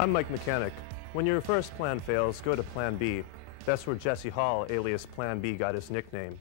I'm Mike Mechanic. When your first plan fails, go to Plan B. That's where Jesse Hall, alias Plan B, got his nickname.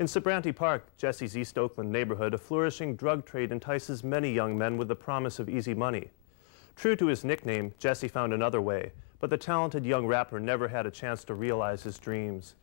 In Sobrante Park, Jesse's East Oakland neighborhood, a flourishing drug trade entices many young men with the promise of easy money. True to his nickname, Jesse found another way, but the talented young rapper never had a chance to realize his dreams.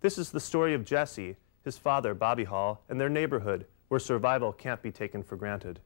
This is the story of Jesse, his father, Bobby Hall, and their neighborhood, where survival can't be taken for granted.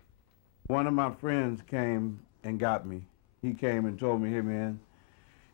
One of my friends came and got me. He came and told me, hey man,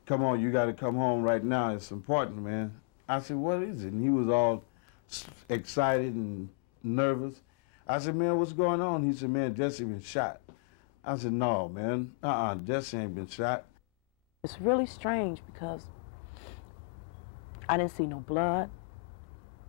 come on, you gotta come home right now. It's important, man. I said, what is it? And he was all excited and nervous. I said, man, what's going on? He said, man, Jesse been shot. I said, no, man, uh-uh, Jesse ain't been shot. It's really strange because I didn't see no blood.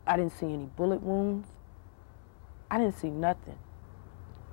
I didn't see any bullet wounds. I didn't see nothing.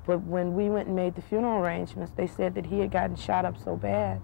But when we went and made the funeral arrangements, they said that he had gotten shot up so bad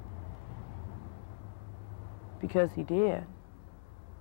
because he did.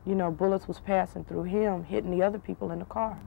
You know, bullets was passing through him, hitting the other people in the car.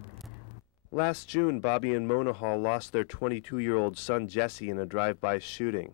Last June, Bobby and Mona Hall lost their 22-year-old son Jesse in a drive-by shooting.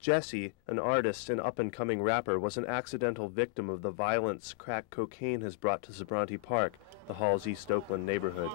Jesse, an artist and up-and-coming rapper, was an accidental victim of the violence crack cocaine has brought to Sobrante Park, the Hall's East Oakland neighborhood.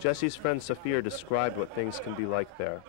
Jesse's friend Safir described what things can be like there.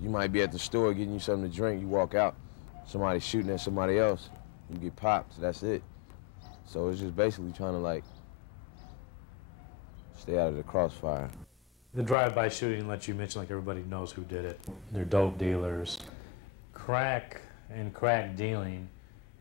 You might be at the store getting you something to drink, you walk out, somebody's shooting at somebody else, you get popped, that's it. So it's just basically trying to like stay out of the crossfire. The drive-by shooting lets you mention like everybody knows who did it. They're dope dealers. Crack and crack dealing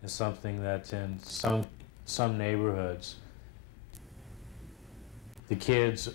is something that's in some some neighborhoods. The kids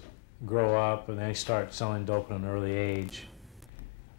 grow up and they start selling dope at an early age,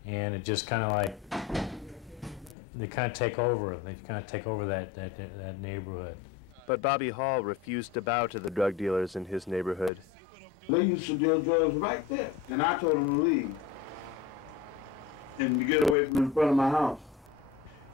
and it just kind of like they kind of take over. They kind of take over that that that neighborhood. But Bobby Hall refused to bow to the drug dealers in his neighborhood. They used to deal drugs right there, and I told them to leave and to get away from in front of my house.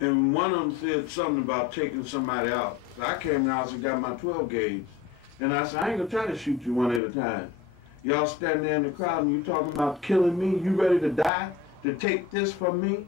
And one of them said something about taking somebody out. So I came in the house and got my 12 gauge. And I said, I ain't gonna try to shoot you one at a time. Y'all standing there in the crowd and you talking about killing me? You ready to die to take this from me?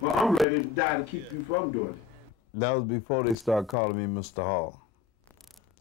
Well, I'm ready to die to keep you from doing it. That was before they started calling me Mr. Hall,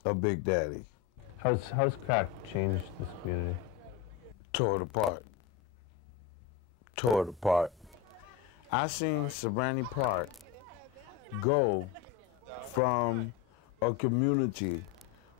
a Big Daddy. How's, how's crack changed this community? Tore it apart. Tore it apart. I seen Sobrante Park go from a community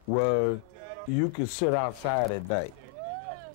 where you could sit outside at night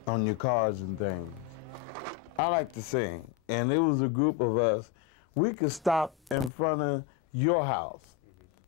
on your cars and things. I like to sing, and it was a group of us. We could stop in front of your house,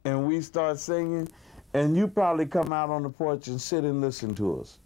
and we start singing, and you probably come out on the porch and sit and listen to us.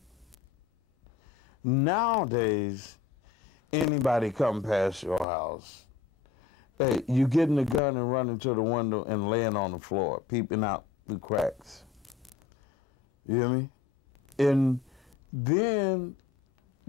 Nowadays, anybody come past your house, hey, you getting a gun and running to the window and laying on the floor, peeping out the cracks. You hear me? And then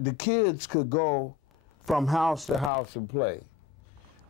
the kids could go from house to house and play.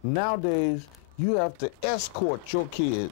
Nowadays, you have to escort your kid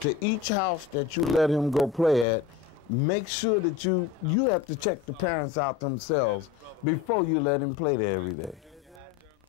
to each house that you let him go play at. Make sure that you you have to check the parents out themselves before you let him play there every day.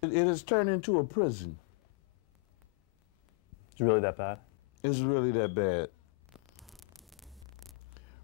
It, it has turned into a prison. It's really that bad? It's really that bad.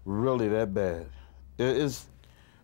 Really that bad. It, it's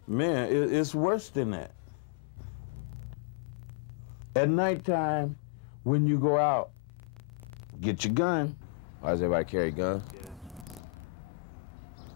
Man, it, it's worse than that. At nighttime, when you go out, get your gun. Why does everybody carry guns?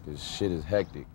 This shit is hectic.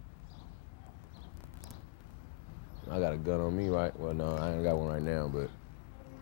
I got a gun on me, right? Well, no, I ain't got one right now, but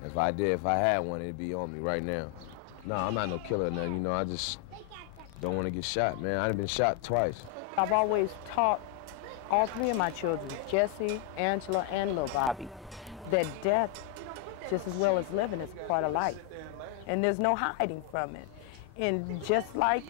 if I did, if I had one, it'd be on me right now. No, I'm not no killer or nothing, you know, I just don't want to get shot, man. I've been shot twice. I've always taught all three of my children, Jesse, Angela, and little Bobby, that death, just as well as living, is part of life. And there's no hiding from it. And just like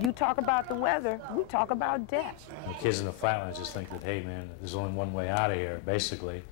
you talk about the weather, we talk about death. The kids in the flatlands just think that, hey man, there's only one way out of here, basically.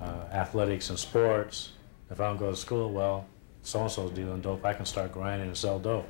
Uh, athletics and sports. If I don't go to school, well, so-and-so's dealing dope, I can start grinding and sell dope.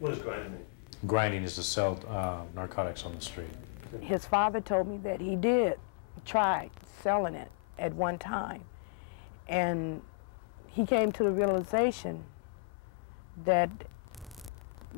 What does grinding mean? Grinding is to sell uh, narcotics on the street. His father told me that he did try selling it at one time. And he came to the realization that,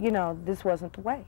you know, this wasn't the way.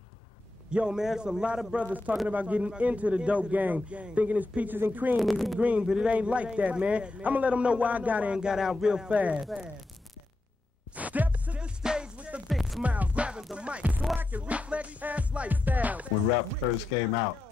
Yo, man, it's a lot of brothers talking about getting into the dope game, thinking it's peaches and cream, easy green, but it ain't like that, man. I'm gonna let them know why I got in and got out real fast. Step to the stage with a big smile, grabbing the mic so I can reflect past lifestyles. When rap first came out,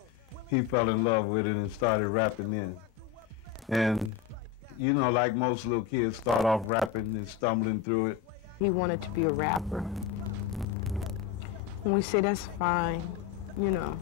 he fell in love with it and started rapping in. And, you know, like most little kids start off rapping and stumbling through it. He wanted to be a rapper. And we say that's fine, you know.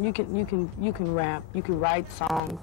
You can, you can, you can rap, you can write songs,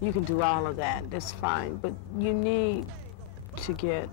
you can do all of that, that's fine. But you need to get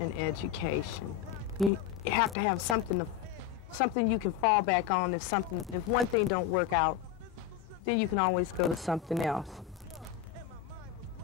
an education. You have to have something to, something you can fall back on if something, if one thing don't work out, then you can always go to something else.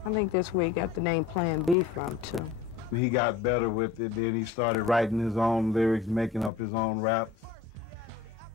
I think that's where he got the name Plan B from, too. He got better with it, then he started writing his own lyrics, making up his own raps.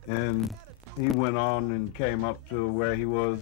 And he went on and came up to where he was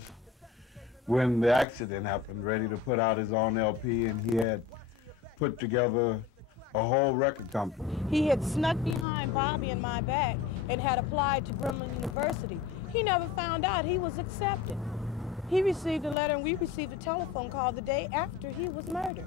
when the accident happened, ready to put out his own LP, and he had put together a whole record company. He had snuck behind Bobby and my back and had applied to Grambling University. He never found out he was accepted. He received a letter and we received a telephone call the day after he was murdered.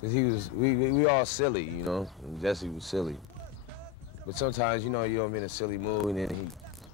Cause he was, we, we, we all silly, you know, and Jesse was silly. But sometimes, you know, you're in a silly mood and then he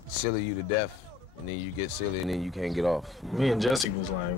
silly you to death and then you get silly and then you can't get off. Me and Jesse was like,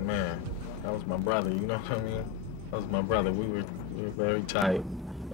man, that was my brother, you know what I mean? That was my brother. We were, we were very tight.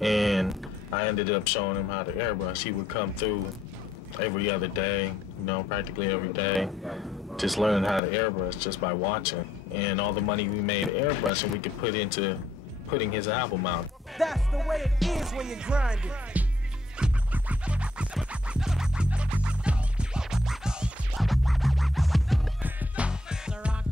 And I ended up showing him how to airbrush. He would come through every other day, you know, practically every day, just learning how to airbrush just by watching. And all the money we made airbrushing, we could put into putting his album out. That's the way it is when you're grinding.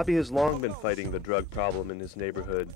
Bobby has long been fighting the drug problem in his neighborhood.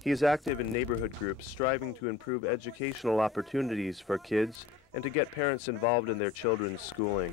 He is active in neighborhood groups striving to improve educational opportunities for kids and to get parents involved in their children's schooling.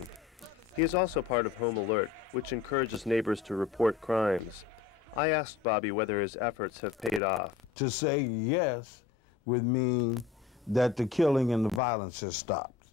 He is also part of Home Alert, which encourages neighbors to report crimes. I asked Bobby whether his efforts have paid off. To say yes would mean that the killing and the violence has stopped.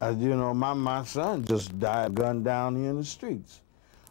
As you know, my, my son just died gunned down here in the streets.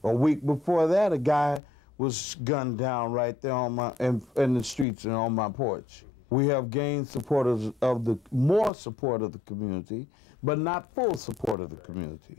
A week before that, a guy was gunned down right there on my in, in the streets and on my porch. We have gained support of, of the more support of the community, but not full support of the community.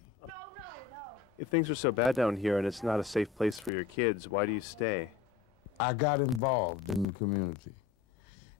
If things are so bad down here and it's not a safe place for your kids, why do you stay? I got involved in the community.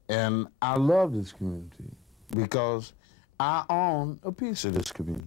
And I love this community because I own a piece of this community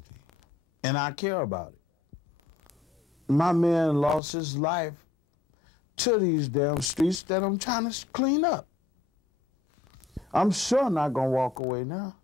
and I care about it. My man lost his life to these damn streets that I'm trying to clean up. I'm sure not gonna walk away now.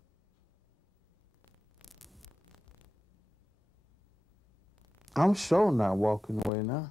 I'm sure not walking away now.